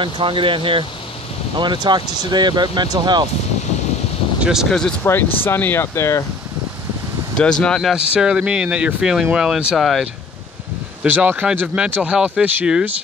everyone, Conga Dan here. I want to talk to you today about mental health. Just because it's bright and sunny up there does not necessarily mean that you're feeling well inside. There's all kinds of mental health issues.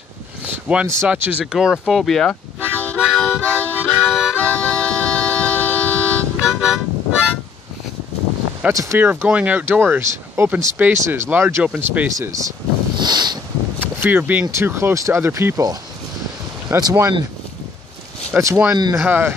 One such is agoraphobia. That's a fear of going outdoors, open spaces, large open spaces. Fear of being too close to other people. That's one. That's one. Uh,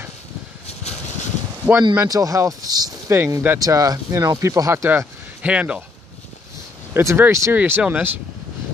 one mental health thing that uh, you know people have to handle. It's a very serious illness.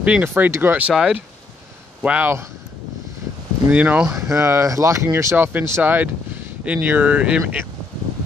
Being afraid to go outside. Wow. You know, uh, locking yourself inside in your in,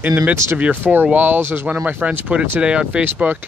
in, the midst of your four walls, as one of my friends put it today on Facebook.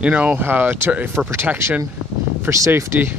You know, uh, to, for protection, for safety.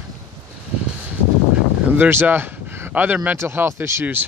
There's uh, other mental health issues.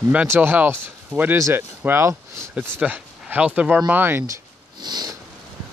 Mental health, what is it? Well, it's the health of our mind.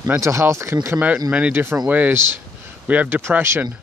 Mental health can come out in many different ways. We have depression.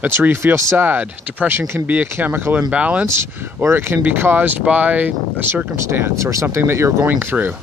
That's where you feel sad. Depression can be a chemical imbalance or it can be caused by a circumstance or something that you're going through.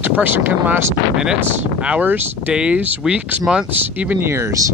Depression can last minutes, hours, days, weeks, months, even years.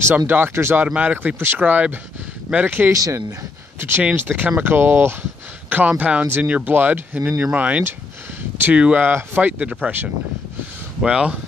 Some doctors automatically prescribe medication to change the chemical compounds in your blood and in your mind to uh, fight the depression. Well,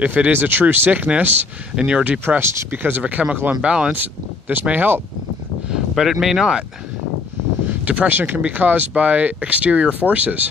if it is a true sickness and you're depressed because of a chemical imbalance, this may help, but it may not. Depression can be caused by exterior forces.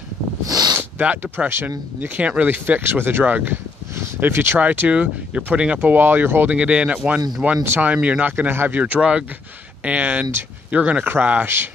That depression you can't really fix with a drug. If you try to, you're putting up a wall, you're holding it in at one one time, you're not going to have your drug and you're going to crash.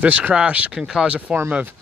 This crash can cause a form of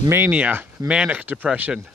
mania, manic depression,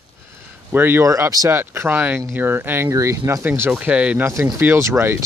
where you're upset, crying, you're angry, nothing's okay, nothing feels right.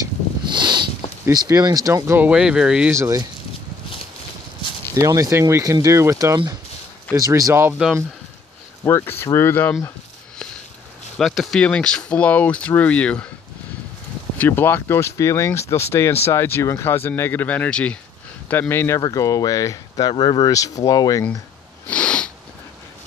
These feelings don't go away very easily. The only thing we can do with them is resolve them, work through them, let the feelings flow through you. If you block those feelings, they'll stay inside you and cause a negative energy that may never go away. That river is flowing.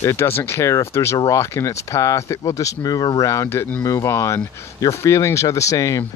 It doesn't care if there's a rock in its path, it will just move around it and move on. Your feelings are the same.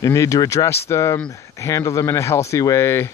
You need to address them, handle them in a healthy way,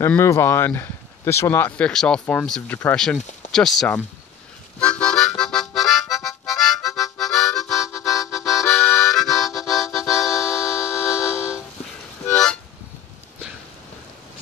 and move on. This will not fix all forms of depression, just some.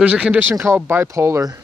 There's a condition called bipolar.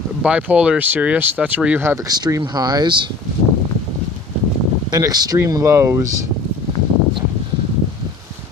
Bipolar is serious. That's where you have extreme highs and extreme lows.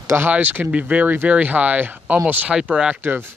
The highs can be very, very high, almost hyperactive,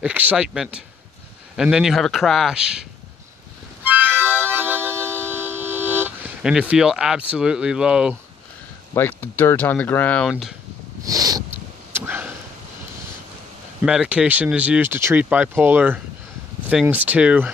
excitement, and then you have a crash. And you feel absolutely low, like the dirt on the ground. Medication is used to treat bipolar things too.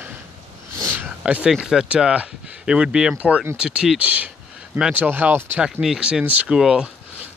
I think that uh, it would be important to teach mental health techniques in school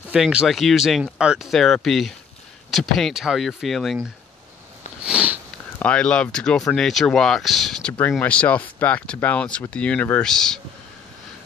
Things like using art therapy to paint how you're feeling. I love to go for nature walks to bring myself back to balance with the universe.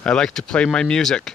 I like to play my music.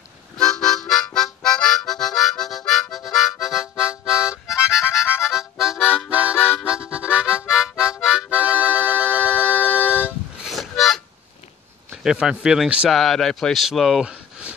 If I'm feeling sad, I play slow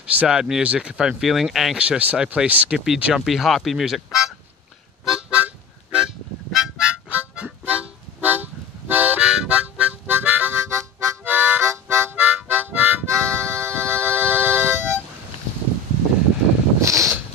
sad music. If I'm feeling anxious, I play skippy, jumpy, hoppy music.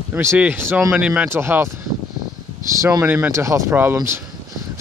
Let me see, so many mental health, so many mental health problems,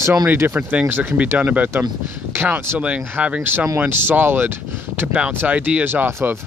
so many different things that can be done about them. Counseling, having someone solid to bounce ideas off of.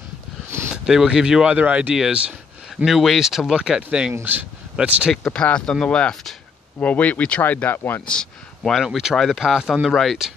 They will give you other ideas, new ways to look at things. Let's take the path on the left. Well, wait, we tried that once. Why don't we try the path on the right?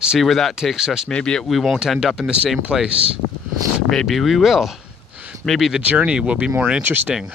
See where that takes us. Maybe it, we won't end up in the same place. Maybe we will. maybe the journey will be more interesting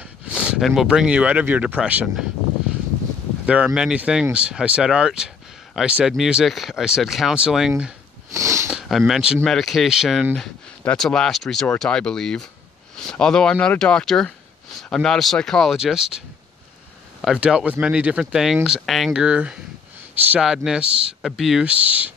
and will bring you out of your depression. There are many things. I said art, I said music, I said counseling, I mentioned medication. That's a last resort, I believe. Although I'm not a doctor, I'm not a psychologist. I've dealt with many different things anger, sadness, abuse,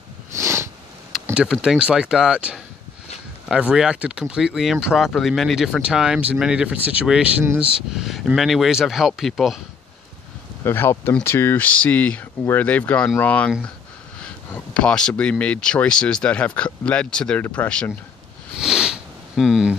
different things like that. I've reacted completely improperly many different times in many different situations. In many ways, I've helped people. I've helped them to see where they've gone wrong, possibly made choices that have led to their depression. Hmm.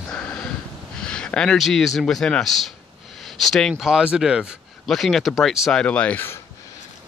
Energy is in within us. Staying positive, looking at the bright side of life.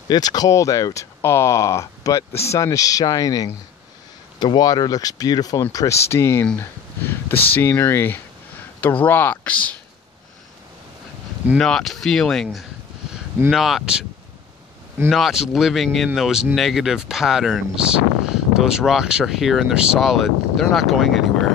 It's cold out, ah, but the sun is shining. The water looks beautiful and pristine. The scenery, the rocks, not feeling, not not living in those negative patterns. Those rocks are here and they're solid. They're not going anywhere.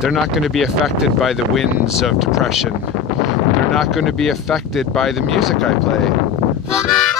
They're not going to be affected by the winds of depression. They're not going to be affected by the music I play.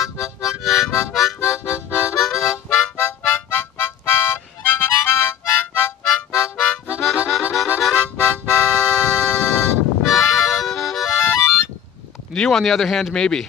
On the other hand, maybe.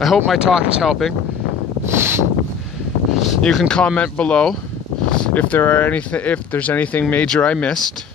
I hope my talk is helping. You can comment below if there are anything if there's anything major I missed.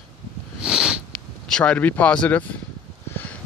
Try to be positive.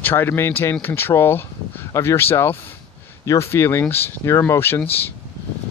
Try to maintain control of yourself, your feelings, your emotions.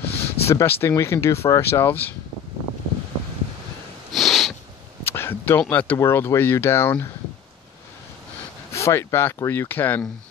It's the best thing we can do for ourselves. Don't let the world weigh you down. Fight back where you can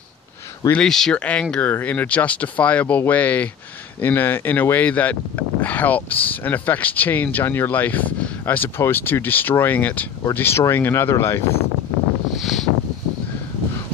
release your anger in a justifiable way, in a, in a way that helps and affects change on your life as opposed to destroying it or destroying another life.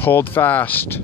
Hold fast.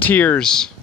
Tears.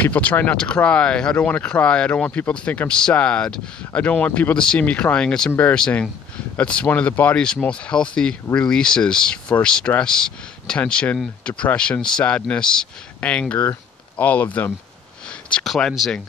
People try not to cry. I don't want to cry. I don't want people to think I'm sad. I don't want people to see me crying. It's embarrassing. That's one of the body's most healthy releases for stress, tension, depression, sadness, anger, all of them. It's cleansing.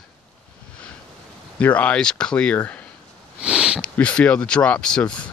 Your eyes clear. We feel the drops of,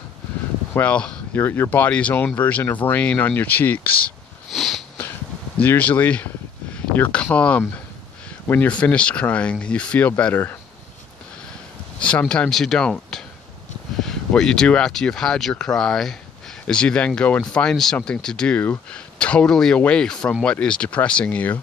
well, your, your body's own version of rain on your cheeks. Usually, you're calm when you're finished crying. You feel better. Sometimes you don't. What you do after you've had your cry is you then go and find something to do totally away from what is depressing you.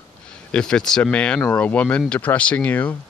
If it's a man or a woman depressing you,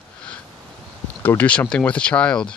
go do something with a child.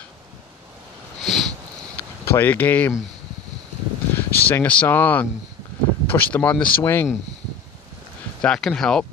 Play a game. Sing a song. Push them on the swing. That can help.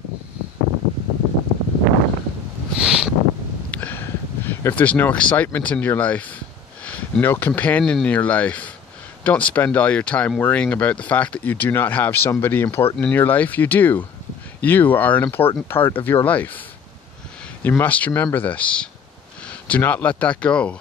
If there's no excitement in your life, no companion in your life. Don't spend all your time worrying about the fact that you do not have somebody important in your life. You do. You are an important part of your life. You must remember this. Do not let that go.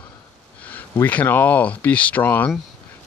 We can all be strong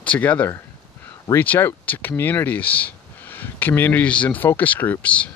together. Reach out to communities, communities and focus groups.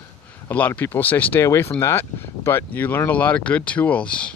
A lot of people say stay away from that, but you learn a lot of good tools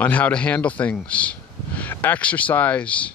on how to handle things. Exercise.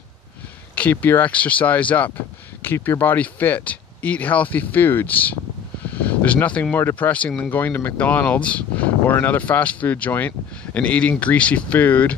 Keep your exercise up. Keep your body fit. Eat healthy foods. There's nothing more depressing than going to McDonald's or another fast food joint and eating greasy food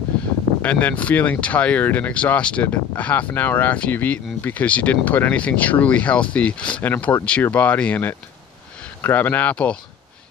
and then feeling tired and exhausted a half an hour after you've eaten because you didn't put anything truly healthy and important to your body in it. Grab an apple,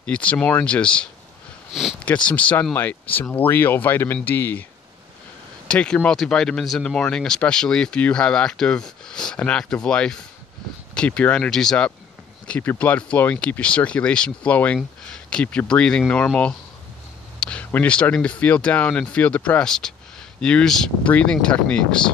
eat some oranges, get some sunlight, some real vitamin D take your multivitamins in the morning, especially if you have active an active life. Keep your energies up, keep your blood flowing, keep your circulation flowing, keep your breathing normal. When you're starting to feel down and feel depressed, use breathing techniques.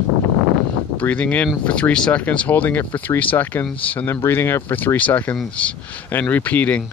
Breathing in for three seconds, holding it for three seconds, and then breathing out for three seconds, and repeating.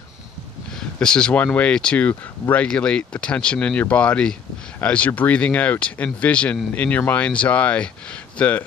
This is one way to regulate the tension in your body as you're breathing out. Envision in your mind's eye the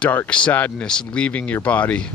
dark sadness leaving your body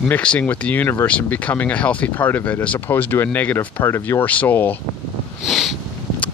mixing with the universe and becoming a healthy part of it as opposed to a negative part of your soul.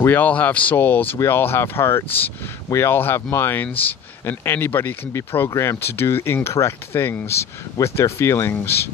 We all have souls, we all have hearts, we all have minds, and anybody can be programmed to do incorrect things with their feelings.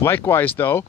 Likewise, though,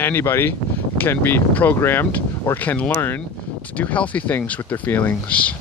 anybody can be programmed or can learn to do healthy things with their feelings.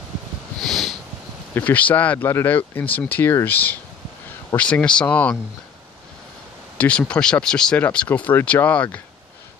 If you're sad, let it out in some tears or sing a song. Do some push ups or sit ups, go for a jog,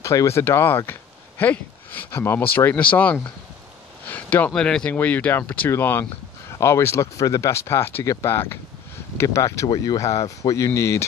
play with a dog. Hey, I'm almost writing a song. Don't let anything weigh you down for too long. Always look for the best path to get back. Get back to what you have, what you need.